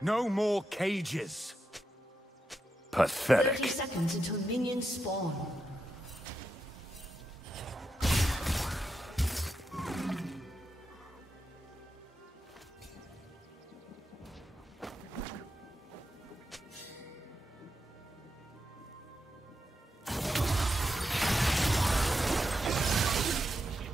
No more cages. Pathetic. 30 Pathetic. seconds until minions spawn.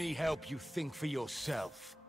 Me help you think for yourself.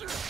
Sure.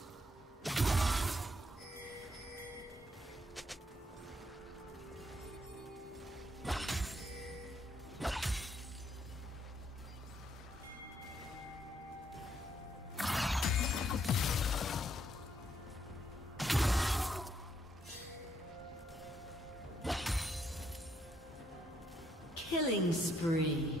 Killing spree.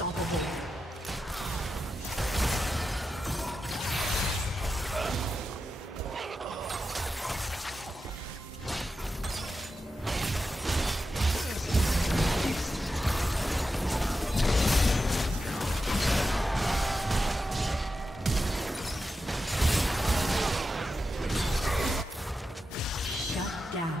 Down.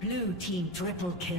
Blue team triple kill.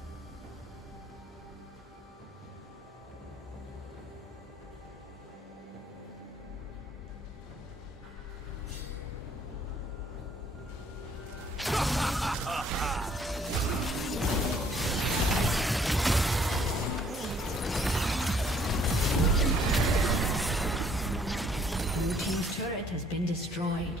Destroyed.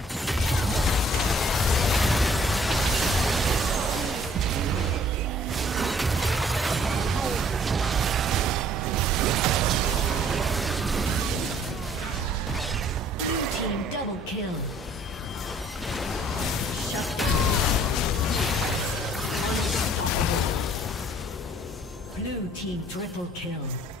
Team triple kill.